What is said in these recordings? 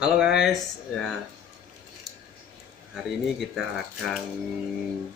Halo guys, ya hari ini kita akan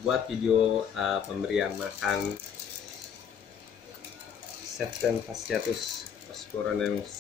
buat video uh, pemberian makan Septem fasciatus Osporanus.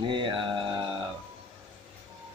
Ini uh,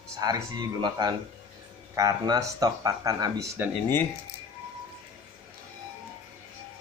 sehari sih belum makan karena stok pakan habis dan ini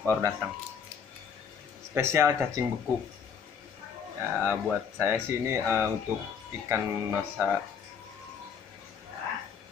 baru datang. Spesial cacing beku ya buat saya sih ini uh, untuk ikan masa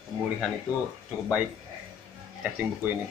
pemulihan itu cukup baik cacing buku ini.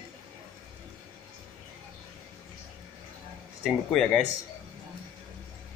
Cacing buku ya guys.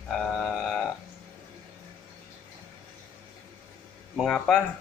Uh, mengapa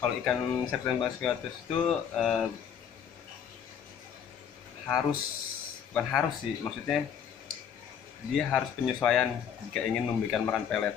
kalau ikan September Squatus itu uh, harus bukan harus sih maksudnya dia harus penyesuaian jika ingin memberikan makan pelet.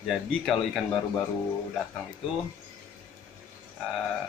Jadi kalau ikan baru-baru datang itu uh,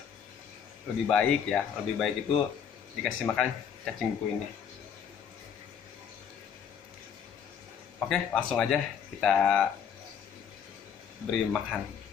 lebih baik ya, lebih baik itu dikasih makan cacing buku ini. Oke, langsung aja kita beri makan.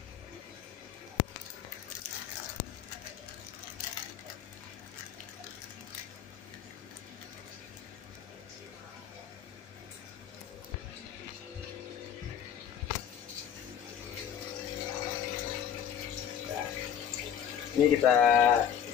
Ini kita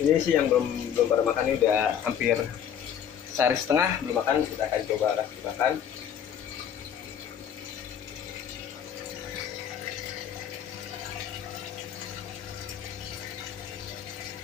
ini sih yang belum belum pada makan ini udah hampir sehari setengah belum makan kita akan coba kasih makan.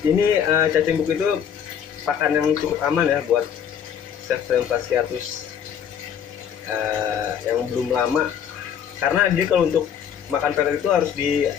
Ini uh, cacing buku itu pakan yang cukup aman ya buat fasciatus uh, yang belum lama. Karena dia kalau untuk makan pelet itu harus di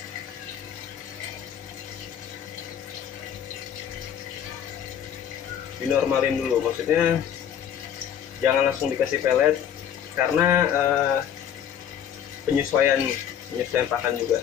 dinormalin dulu. Maksudnya jangan langsung dikasih pelet karena uh, penyesuaian penyesuaian pakan juga.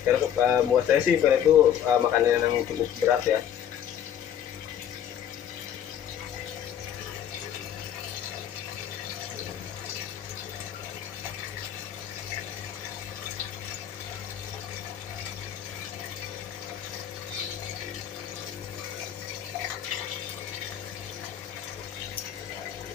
Karena uh, buat saya sih pelet itu uh, makanan yang cukup berat ya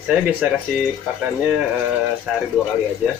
saya biasa kasih pakannya uh, sehari dua kali aja.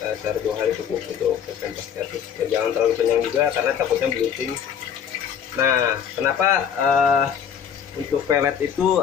Uh, sehari dua kali cukup untuk status ya, jangan terlalu kenyang juga karena takutnya bloating nah kenapa uh, untuk pelet itu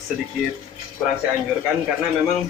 sedikit kurang saya anjurkan? Karena memang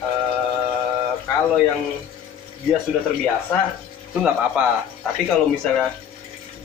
uh, kalau yang dia sudah terbiasa itu nggak apa-apa. Tapi kalau misalnya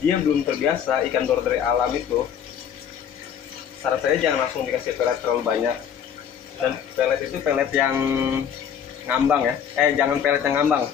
dia belum terbiasa ikan baru dari alam itu saran saya jangan langsung dikasih pelet terlalu banyak. Dan pelet itu pelet yang ngambang ya. Eh jangan pelet yang ngambang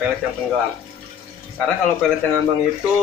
pelet yang tenggelam. Karena kalau pelet yang ngambang itu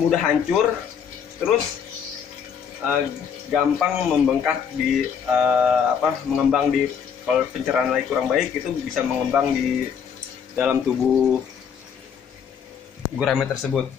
mudah hancur terus uh, gampang membengkak di uh, apa mengembang di kalau pencerahan lagi kurang baik itu bisa mengembang di dalam tubuh gurame tersebut.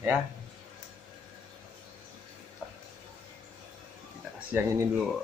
Ya. Kita kasih yang ini dulu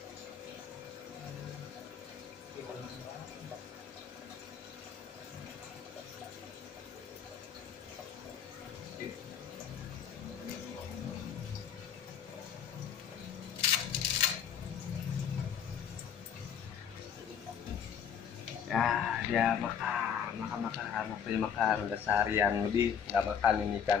ya dia makan makan makan waktunya makan udah seharian lebih nggak makan ini kan.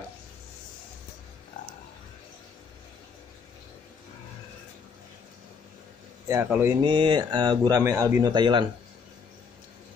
Ya kalau ini uh, gurame albino Thailand.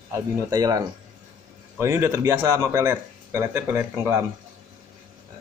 Albino Thailand. Kalau ini udah terbiasa sama pelet. Peletnya pelet tenggelam.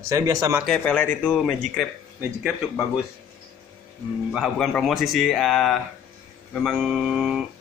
Saya biasa pakai pelet itu magic crab magic crab cukup bagus. Hmm, bukan promosi sih uh, memang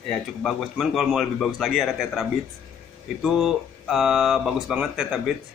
ya cukup bagus cuman kalau mau lebih bagus lagi ada Tetra Beats itu uh, bagus banget Tetra Beats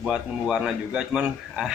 buat nemu warna juga cuman ah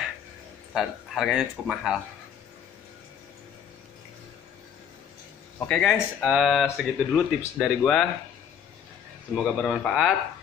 harganya cukup mahal Oke guys, eh, segitu dulu tips dari gua. Semoga bermanfaat.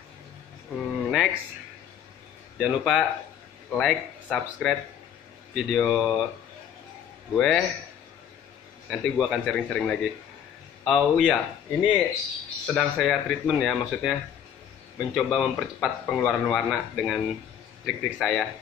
Hmm, next, jangan lupa like, subscribe video gue. Nanti gua akan sharing-sharing lagi. Oh iya, ini sedang saya treatment ya, maksudnya mencoba mempercepat pengeluaran warna dengan trik-trik saya.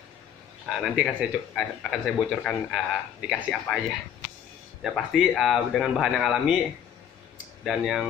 Nah, nanti akan saya eh, akan saya bocorkan eh, dikasih apa aja. Ya pasti eh, dengan bahan yang alami dan yang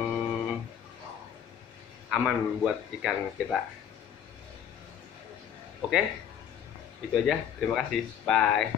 aman buat ikan kita. Oke, itu aja. Terima kasih. Bye.